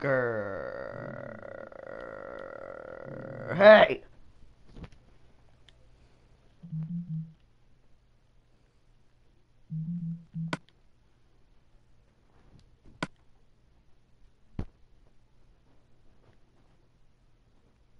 Grrr. Hey!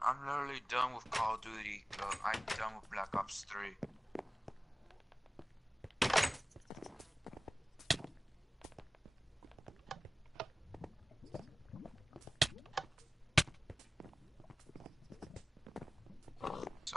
I'm literally done with Call of Duty. I'm done with Black Ops 3.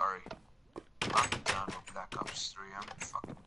Sorry. I'm done with Black Ops 3. I'm fucking.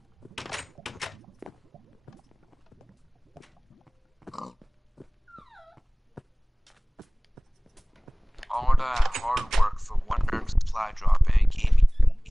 All that hard work for one earned supply drop and it gave me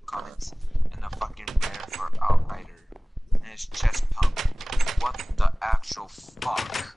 comments and a fucking rare for Outrider and his chest pump. What the actual fuck?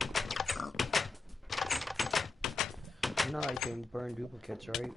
You know I can burn duplicates, right?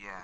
Yeah.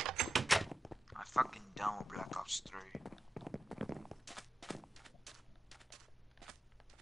I fucking done with Black Ops 3.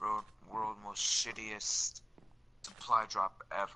World, world most shittiest supply drop ever.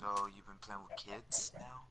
So you've been playing with kids now?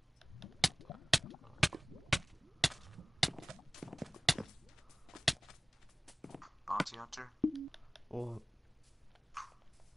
Bounty Hunter? Well,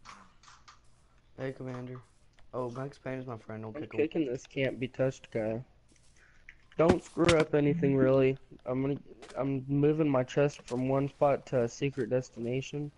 hmm. hey, Commander. Oh, Max Payne is my friend. Don't I'm pick kicking this can't be touched guy. Don't screw up anything really. I'm gonna I'm moving my chest from one spot to a secret destination.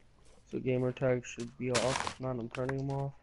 So gamer tags should be off. If not, I'm turning them off.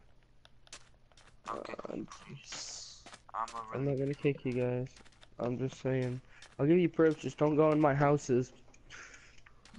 Okay, Uh, please. I'm a I'm not gonna kick you guys. I'm just saying. I'll give you proofs, just don't go in my houses.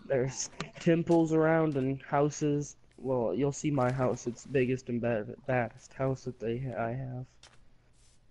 There's temples around and houses. Well, you'll see my house. It's the biggest and bad, baddest house that they I have.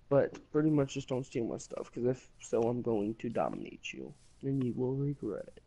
But pretty much just don't steal my stuff, because if so, I'm going to dominate you. And you will regret it.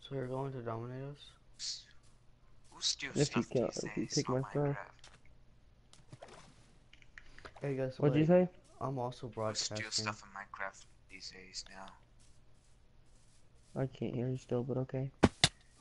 So you're going to dominate us? Who steals If you stuff can't- these if you take my stuff. Hey, guys. What'd you say? I'm also Who broadcasting. steals stuff in Minecraft these days now? I can't hear you still, but okay.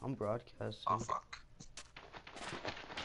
I'm broadcasting. Oh fuck.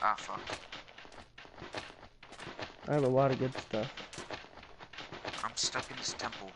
Ah fuck. I have a lot of good stuff. I'm stuck in this temple.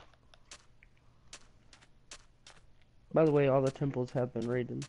By the way, all the temples have been raided.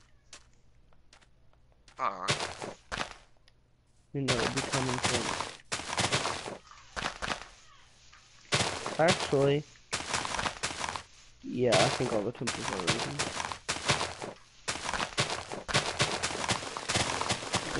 Fuck. You know, it'll be coming soon. Actually, yeah, I think all the temples are raided.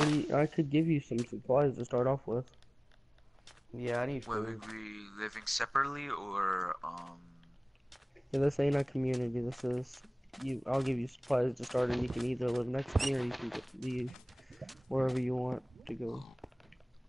What do I could give you some supplies to start off with. Yeah, I need Will we food. be living separately or um? Yeah, this ain't a community. This is you. I'll give you supplies to start, and you can either live next to me or you can get, leave wherever you want to go.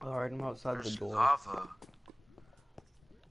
Alright, I'm outside the There's door. lava.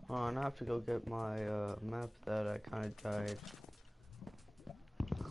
Oh, and I have to go get my uh, map that I kind of died.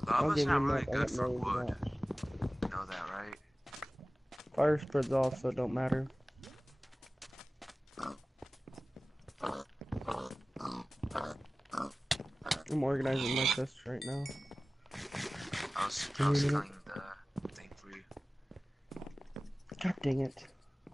I'll Lava's give you a not really map. Good for millions wood. maps. You know that, right? Fire spreads off, so it don't matter. I'm organizing my chest right now. I was, Give I was minute. the thing for you. God dang it.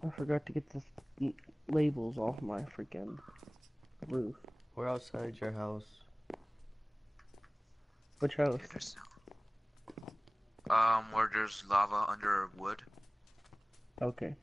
I forgot to get the labels off my freaking roof. We're outside your house. Which house? Okay, there's no. Um, where there's lava under wood. Okay.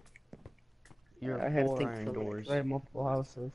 Your I had to four think iron for a minute, doors. 'cause I have multiple houses.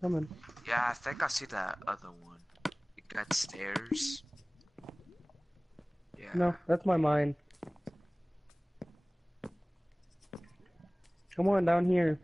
Coming. Yeah, I think I see that other one. It got stairs. Yeah. No, that's my mine. Come on down here.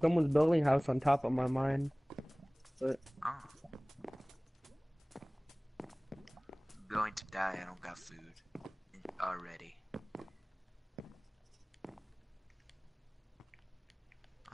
Someone's building a house on top of my mine. Oh. I'm going to die. I don't got food already. Oh,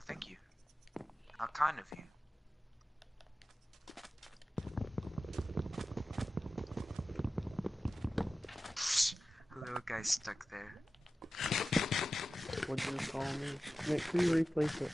thank you. How kind of you. Little guy stuck there. What'd you call me? Nick, can you replace it?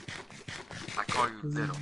I call you little.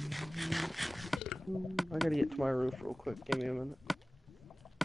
I gotta get to my roof real quick. Give me a minute.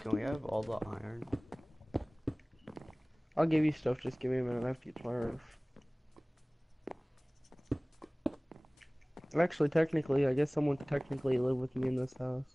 Can we have all the iron? I'll give you stuff. Just give me a minute. I have to get to my roof. Actually, technically, I guess someone could technically live with me in this house.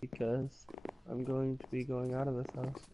Because I'm going to be going out of this house.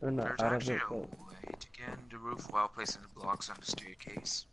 Or not There's out of actually it, a but way to get into the roof while placing the blocks on the staircase.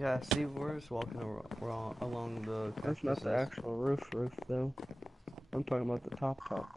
Yeah, see, we're just walking ar- ar- along the. that's not the actual roof roof, though. I'm talking about the top top.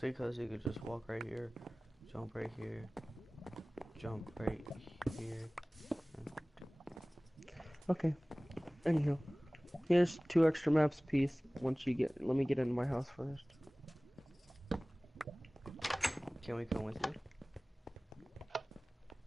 See, because you could just walk right here, jump right here, jump right here. Okay. Anyhow, here's two extra maps piece. Once you get, let me get into my house first. Can we come with you?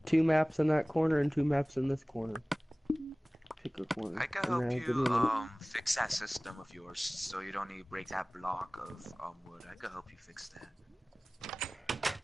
Two maps in that corner and two maps in this corner. Pick a corner. I can help you me a minute. um fix that system of yours so you don't need to break that block of um wood. I can help you fix that.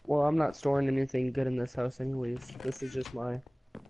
Well, I'm not storing anything good in this house anyways. This is just my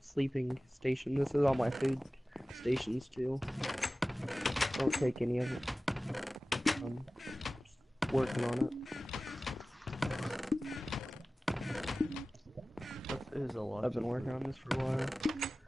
sleeping station. This is all my food stations too. Don't take any of it. I'm working on it. That is a lot. I've been working on this for a while.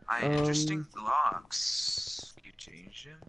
I Um, interesting blocks. Can you change them?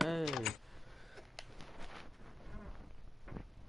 Hey.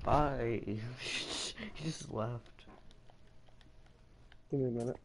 Bye. he just left. Give me a minute.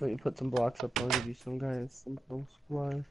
Let me put some blocks up. I'll give you some guys some some supplies.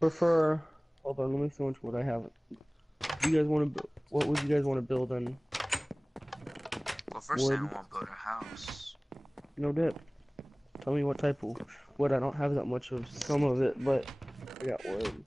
Prefer. Hold on. Let me see which wood I have. Do you guys want to? What would you guys want to build in? First thing Wood. I want to build a house. No dip. Tell me what type of wood. I don't have that much of some of it, but I got wood.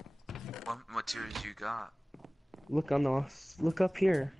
What materials you got? Look on the look up here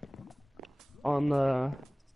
on the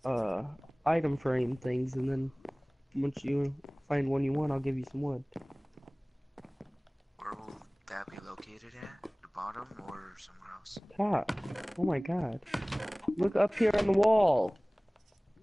uh item frame things, and then once you find one you want, I'll give you some wood. Where will that be located at? The bottom or somewhere else? Top. Oh my god. Look up here on the wall.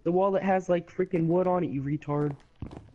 The wall that has like freaking wood on it, you retard.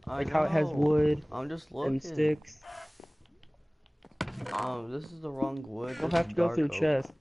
I Like how it has wood I'm just looking. and sticks. Um, this is the wrong wood. We'll have to go through oak. chests.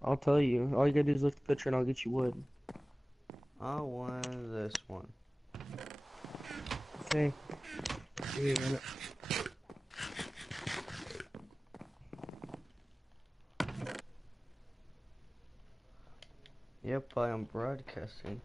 I'll tell you. All you gotta do is look at the picture and I'll get you wood. I want this one. Okay. Give me a minute. Yep, I am broadcasting.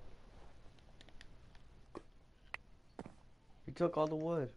Took all the wood.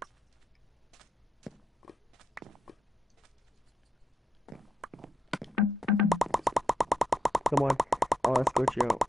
Come on. I'll escort you out.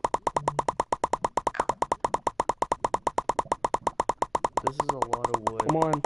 This is a lot of wood. Come on.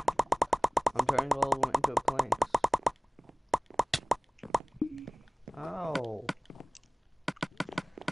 I'm turning all of them into planks. Ow.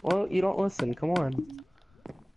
Well, you don't listen. Come on.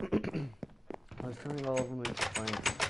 I was turning all of them into planks.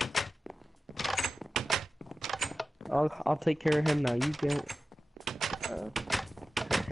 I'll I'll take care of him now. You get. Uh,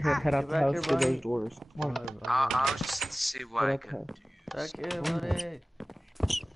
head, head out Get the house through those doors. Come on. I, I was just to see what Head I out the could house. Back here, buddy.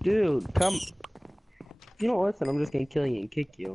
Dude, come. You don't listen, I'm just gonna kill you and kick you.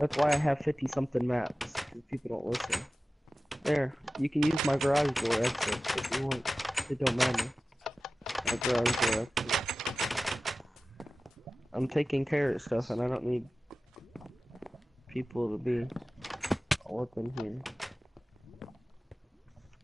That's why I have 50 something maps. 'cause people don't listen. There, you can use my garage door exit if you want. It don't matter. My garage door exit. I'm taking care of stuff and I don't need people to be all up in here.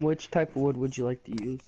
Which type of wood would you like to use?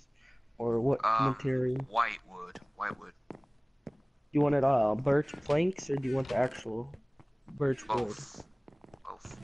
Or what Um, material? White wood. White wood. Do you want it uh birch planks or do you want the actual birch wood? Both. Both.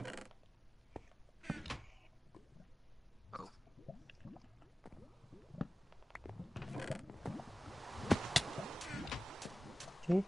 Okay.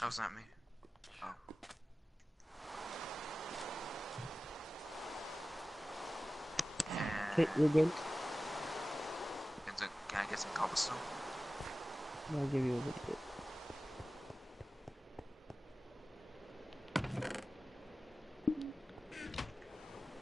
That was not me. Okay, you're good. can I- can I get some cobblestone? I'll give you a little bit.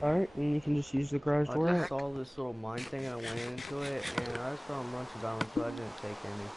Alright, and you can just use the garage I door just saw this little mine thing and I went into it and I just found a bunch of diamonds so I didn't take any.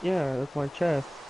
Yeah, that's my chest.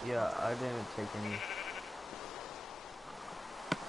Yeah, I didn't take any.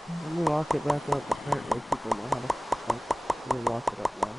Let me lock it back up. Apparently people know how to like, let me lock it up now.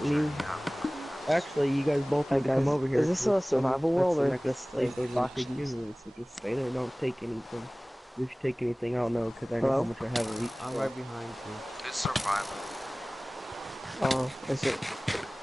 Leave. Actually, you guys both Hey, need to come over here. Is this a that's the- survival world the or next just, place like, over to So just stay there. Don't take anything. If you take anything, I don't know because I know how much I have of each. I'm right behind you. It's survival. Oh, is it?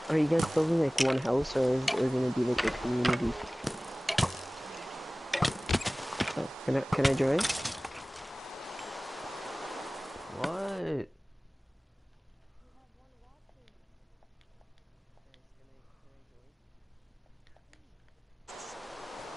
Are you guys building like one house, or is it gonna be like a community? Oh, can I can I join? What?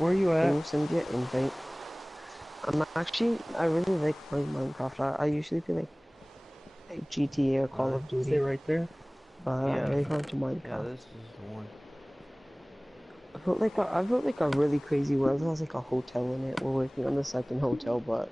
Where are you Can at? you send your invite? I'm actually I really like playing Minecraft. I, I usually play like, like GTA or Call Uh, of Stay Duty, right there. but I Yeah. really got into Yeah, Minecraft. this is the one. I built like a, I built like a really crazy world. It has like a hotel in it. We're working on the second hotel, but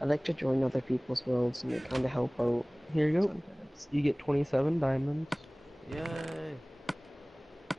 I like to join other people's worlds and kind of help out. Here you go. sometimes. You get 27 diamonds. Yay.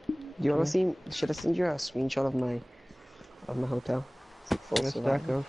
Do you want to see? Should I send you a screenshot of my of the hotel? It's like full And stack of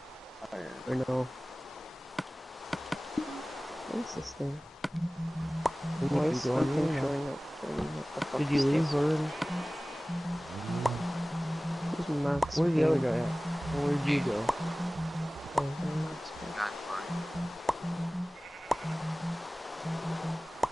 iron. Or no? What is this thing? Why is something there now. showing up? What the Did you leave this? already? Where's Max Where's the other guy at? Where'd you go? Oh, there's Max Payne. Got party.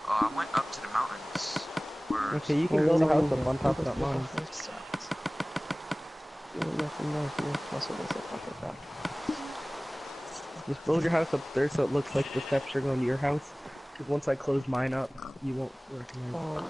Oh, I went up to the mountains. Where Okay, you can Well, build a there's house up on there. top of that mountain. There. Sucks. Yeah, nothing there. Yeah, that's what they said. Okay, crap. Just build your house up there so it looks like the steps are going to your house. Because once I close mine up, you won't recognize it. Oh,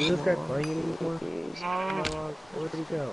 Is this guy playing anymore? No. Where'd he go?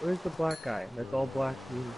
Where's the black guy? That's all black. uniform.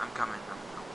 I'm coming. I'm coming.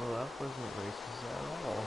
Well, that wasn't racist at all.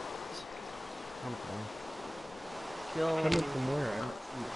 I'm playing. Kill Coming from where? I don't see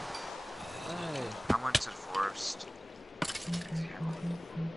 Hey. I went to the forest.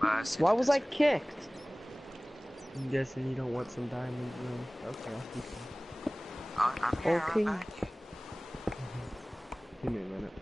But I see Why was I kicked? I'm guessing you don't want some diamonds then. Okay, I'll keep them. Oh, I'm here. Okay. I'm back. Give me a minute.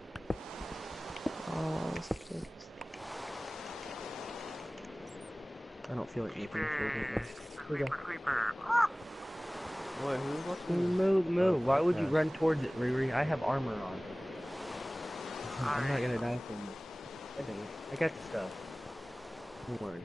Oh, this is kicked. I don't feel like making Creeper. a further. Creeper. Creeper. Ah! Wait, who's watching this? Move, move. Why would you run towards it, Riri? I have armor on. I'm not gonna die from it. I think I got the stuff. Don't worry.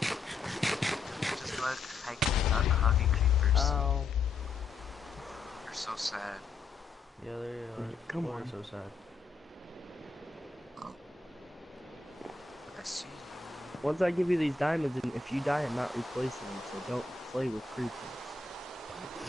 Just let hike, uh, huggy creepers. Ow. You're so sad. Yeah, they are. Come People on. so sad. I see you. Once I give you these diamonds, and if you die, I'm not replacing them. So don't play with creepers.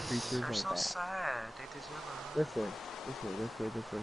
Creepers They're are so bad. sad. They deserve a This way, this way, this way, this way.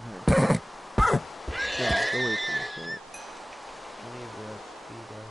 Here. Yeah, go away from this way. I need the XP, guys.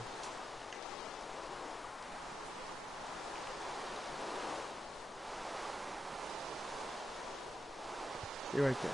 Stay right there.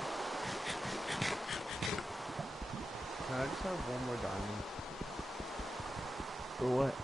Can I just have one more diamond? For what?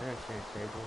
An enchant table.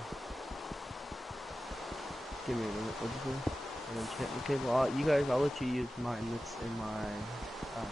Give me a minute. What'd you say? An enchantment table. I'll, you guys, I'll let you use mine. It's in my. Uh,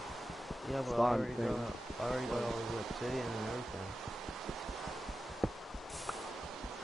Yeah, but I Spawn already thing. got, I already got all the obsidian and everything.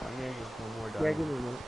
I need just one more diamond. yeah, give diamond. me a minute.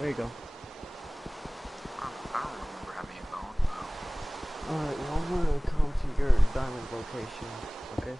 There you go. I don't, remember having a bone. Alright, well I'm gonna come to your diamond location, okay?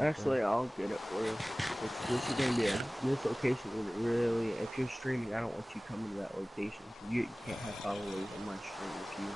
Actually, I'll get it for you. It's, this is gonna be a this location is really. If you're streaming, I don't want you coming to that location. 'cause You, you can't have followers on my stream if you.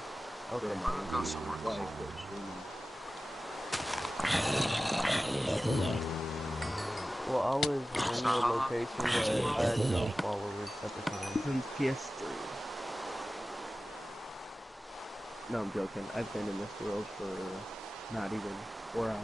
Okay. go to I'll go my somewhere live streaming. Well, I was in So your how long- location, but I had no followers at the time. Since PS3. No, I'm joking. I've been in this world for not even four hours.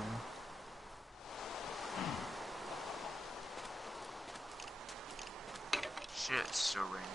Shit, it's still raining.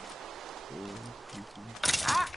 Ah!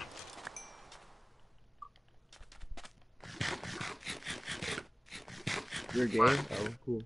You're gay? What? Oh, cool.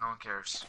No one cares.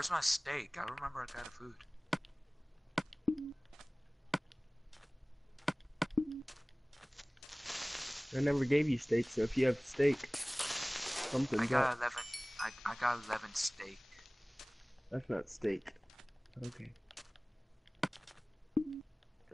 Where's my steak? I remember I got a food. I never gave you steak, so if you have steak, I something's got up. 11. I, I got 11 steak. That's not steak. Okay.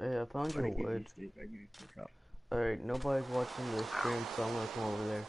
Hey, I found I your didn't give you wood. steak, I gave you. Alright, nobody's watching the stream, so I'm gonna come over there.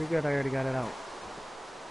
You're good, I already got it out.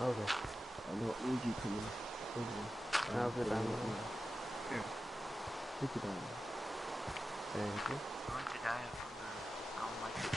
Okay. I need you coming if it's Uh, on. Here. Take it down. Thank you. I'm going to die of hunger. I don't.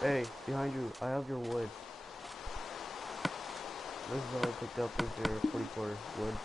Hey, behind you, I have your wood. This is all I picked up is your 44 wood.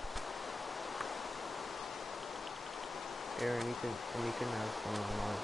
Aaron, you can, and you can have some of mine.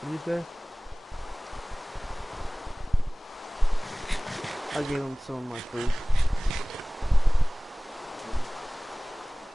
What did you say? I gave him some of my food.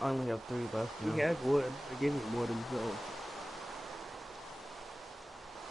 I only have three left now. He had wood. I gave him wood himself.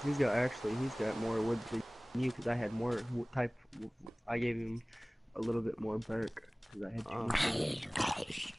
He's got actually, he's got more wood than you because I had more type. I gave him a little bit more bark because I had too Oh. much.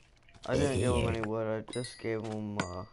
I didn't give him any wood, I just gave him, uh,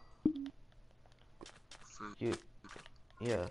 you, yeah.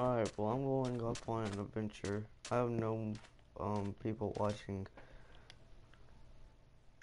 Alright, well I'm going off on an adventure. I have no, um, people watching.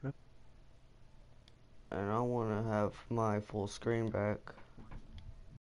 Yep. And I want to have my full screen back.